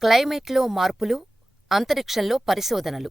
క్లైమేట్లో మార్పులు, అంతరిక్షంలో పరిశోధనలు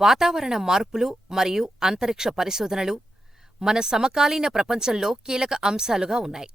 వాతావరణ మార్పులు మరియు అంతరిక్ష పరిశోధనలు మన సమకాలీన ప్రపంచంలో కీలక అంశాలుగా ఉన్నాయి.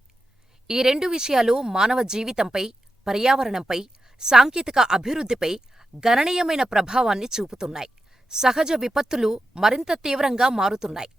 ఈ రెండు విషయాలు మానవ జీవితంపై, పర్యావరణంపై, సాంకేతిక అభివృద్ధిపై గణనీయమైన ప్రభావాన్ని చూపుతున్నాయి. సహజ విపత్తులు మరింత తీవ్రంగా మారుతున్నాయి.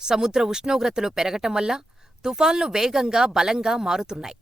సముద్ర ఉష్ణోగ్రతలు పెరగటం వల్ల తుఫాన్లు వేగంగా, బలంగా మారుతున్నాయి.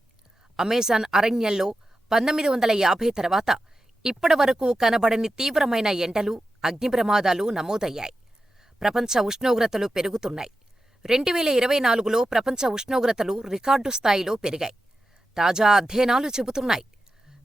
అమెజాన్ అరణ్యంలో పంతొమ్మిది వందల యాభై తర్వాత ఇప్పటివరకు కనబడని తీవ్రమైన ఎండలు, అగ్నిప్రమాదాలు నమోదయ్యాయి. ప్రపంచ ఉష్ణోగ్రతలు పెరుగుతున్నాయి. రెండువేల ఇరవై నాలుగులో ప్రపంచ ఉష్ణోగ్రతలు రికార్డు స్థాయిలో పెరిగాయి. తాజా అధ్యయనాలు చెబుతున్నాయి.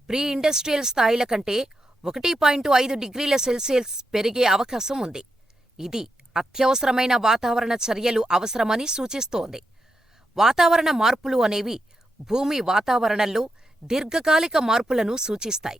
ప్రీ ఇండస్ట్రియల్ స్థాయిల కంటే ఒకటి పాయింట్ ఐదు డిగ్రీల సెల్సియస్ పెరిగే అవకాశం ఉంది. ఇది అత్యవసరమైన వాతావరణ చర్యలు అవసరమని సూచిస్తోంది. వాతావరణ మార్పులు అనేవి భూమి వాతావరణంలో దీర్ఘకాలిక మార్పులను సూచిస్తాయి.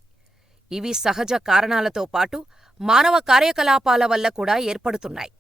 ఇవి సహజ కారణాలతో పాటు మానవ కార్యకలాపాల వల్ల కూడా ఏర్పడుతున్నాయి.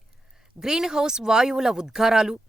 గ్రీన్హౌస్ వాయువుల ఉద్గారాలు,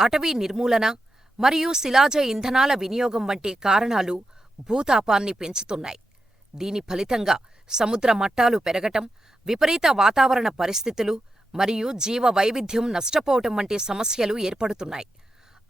అటవీ నిర్మూలన మరియు శిలాజ ఇంధనాల వినియోగం వంటి కారణాలు భూతాపాన్ని పెంచుతున్నాయి. దీని ఫలితంగా సముద్ర మట్టాలు పెరగటం, విపరీత వాతావరణ పరిస్థితులు మరియు జీవ వైవిధ్యం నష్టపోవటం వంటి సమస్యలు ఏర్పడుతున్నాయి.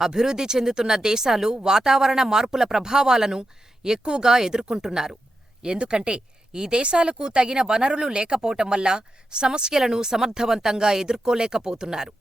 అభివృద్ధి చెందుతున్న దేశాలు వాతావరణ మార్పుల ప్రభావాలను ఎక్కువగా ఎదుర్కొంటున్నారు. ఎందుకంటే ఈ దేశాలకు తగిన వనరులు లేకపోవటం వల్ల సమస్యలను సమర్థవంతంగా ఎదుర్కోలేకపోతున్నారు.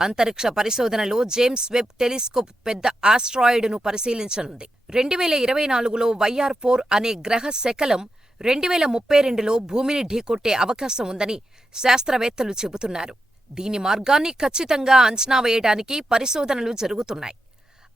అంతరిక్ష పరిశోధనలో జేమ్స్ వెబ్ టెలిస్కోప్ పెద్ద ఆస్ట్రాయిడును పరిశీలించనుంది. రెండువేల ఇరవై నాలుగులో వైఆర్ ఫోర్ అనే గ్రహ శకలం రెండువేల ముప్పై రెండులో భూమిని ఢీకొట్టే అవకాశం ఉందని శాస్త్రవేత్తలు చెబుతున్నారు. దీని మార్గాన్ని ఖచ్చితంగా అంచనా వేయడానికి పరిశోధనలు జరుగుతున్నాయి.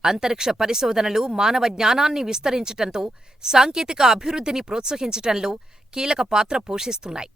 అంతరిక్ష పరిశోధనలు మానవ జ్ఞానాన్ని విస్తరించటంతో సాంకేతిక అభివృద్ధిని ప్రోత్సహించటంలో కీలక పాత్ర పోషిస్తున్నాయి.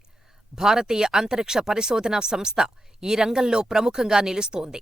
భారతీయ అంతరిక్ష పరిశోధనా సంస్థ ఈ రంగంలో ప్రముఖంగా నిలుస్తోంది.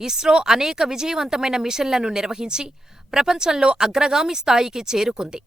ఇస్రో అనేక విజయవంతమైన మిషన్లను నిర్వహించి ప్రపంచంలో అగ్రగామి స్థాయికి చేరుకుంది.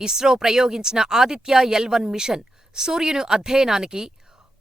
ఇస్రో ప్రయోగించిన ఆదిత్య ఎల్ వన్ మిషన్ సూర్యుని అధ్యయనానికి,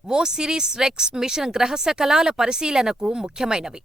ఓ సిరీస్ రెక్స్ మిషన్ గ్రహశకలాల పరిశీలనకు ముఖ్యమైనవి.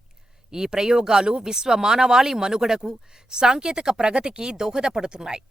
ఈ ప్రయోగాలు విశ్వ మానవాళి మనుగడకు, సాంకేతిక ప్రగతికి దోహదపడుతున్నాయి.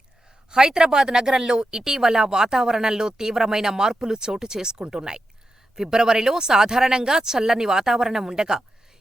హైదరాబాద్ నగరంలో ఇటీవల వాతావరణంలో తీవ్రమైన మార్పులు చోటు చేసుకుంటున్నాయి. ఫిబ్రవరిలో సాధారణంగా చల్లని వాతావరణం ఉండగా,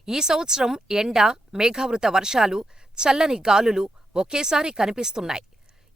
ఈ సంవత్సరం ఎండ, మేఘావృత వర్షాలు, చల్లని గాలులు ఒకేసారి కనిపిస్తున్నాయి.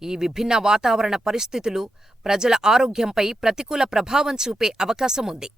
ఈ విభిన్న వాతావరణ పరిస్థితులు ప్రజల ఆరోగ్యంపై ప్రతికూల ప్రభావం చూపే అవకాశముంది.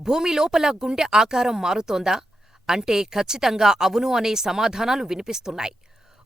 భూమి లోపల గుండె ఆకారం మారుతోందా? అంటే ఖచ్చితంగా అవును అనే సమాధానాలు వినిపిస్తున్నాయి.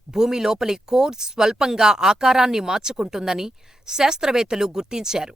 భూమి లోపలి కోర్ స్వల్పంగా ఆకారాన్ని మార్చుకుంటుందని శాస్త్రవేత్తలు గుర్తించారు.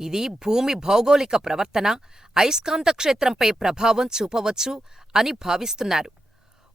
ఇది భూమి భౌగోళిక ప్రవర్తన, అయస్కాంత క్షేత్రంపై ప్రభావం చూపవచ్చు అని భావిస్తున్నారు.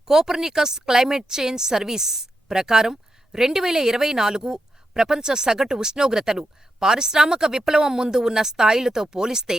కోపర్నికస్ క్లైమేట్ చేంజ్ సర్వీస్ ప్రకారం రెండువేల ఇరవై నాలుగు ప్రపంచ సగటు ఉష్ణోగ్రతలు పారిశ్రామిక విప్లవం ముందు ఉన్న స్థాయిలతో పోలిస్తే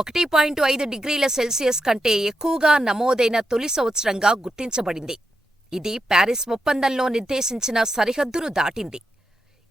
ఒకటి పాయింట్ ఐదు డిగ్రీల సెల్సియస్ కంటే ఎక్కువగా నమోదైన తొలి సంవత్సరంగా గుర్తించబడింది. ఇది ప్యారిస్ ఒప్పందంలో నిర్దేశించిన సరిహద్దును దాటింది.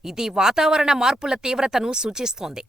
ఇది వాతావరణ మార్పుల తీవ్రతను సూచిస్తోంది.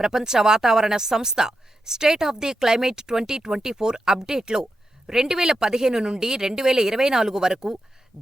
ప్రపంచ వాతావరణ సంస్థ state of the climate twenty twenty four అప్డేట్లో రెండువేల పదిహేను నుండి రెండువేల ఇరవై నాలుగు వరకు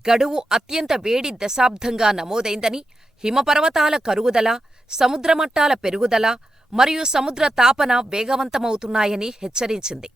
గడువు అత్యంత వేడి దశాబ్దంగా నమోదైందని, హిమపర్వతాల కరుగుదల, సముద్రమట్టాల పెరుగుదల మరియు సముద్ర తాపన వేగవంతమవుతున్నాయని హెచ్చరించింది.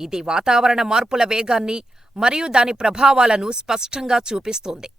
ఇది వాతావరణ మార్పుల వేగాన్ని మరియు దాని ప్రభావాలను స్పష్టంగా చూపిస్తోంది.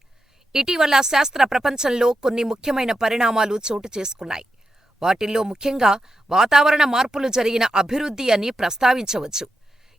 ఇటీవల శాస్త్ర ప్రపంచంలో కొన్ని ముఖ్యమైన పరిణామాలు చోటు చేసుకున్నాయి. వాటిల్లో ముఖ్యంగా వాతావరణ మార్పులు జరిగిన అభివృద్ధి అని ప్రస్తావించవచ్చు.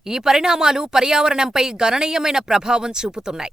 ఈ పరిణామాలు పర్యావరణంపై గణనీయమైన ప్రభావం చూపుతున్నాయి.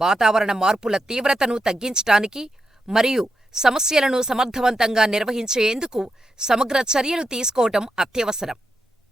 వాతావరణ మార్పుల తీవ్రతను తగ్గించటానికి మరియు సమస్యలను సమర్థవంతంగా నిర్వహించేందుకు సమగ్ర చర్యలు తీసుకోవటం అత్యవసరం.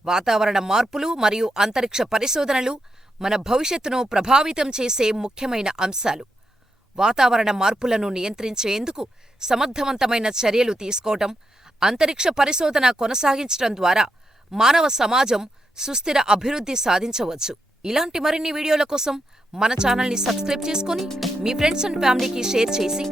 వాతావరణ మార్పులు మరియు అంతరిక్ష పరిశోధనలు మన భవిష్యత్తును ప్రభావితం చేసే ముఖ్యమైన అంశాలు. వాతావరణ మార్పులను నియంత్రించేందుకు సమర్థవంతమైన చర్యలు తీసుకోవటం, అంతరిక్ష పరిశోధన కొనసాగించటం ద్వారా మానవ సమాజం సుస్థిర అభివృద్ధి సాధించవచ్చు. ఇలాంటి మరిన్ని వీడియోల కోసం మన ఛానల్ని సబ్స్క్రైబ్ చేసుకుని మీ ఫ్రెండ్స్ అండ్ ఫ్యామిలీకి షేర్ చేసి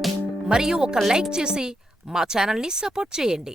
మరియు ఒక లైక్ చేసి మా ఛానల్ని సపోర్ట్ చేయండి.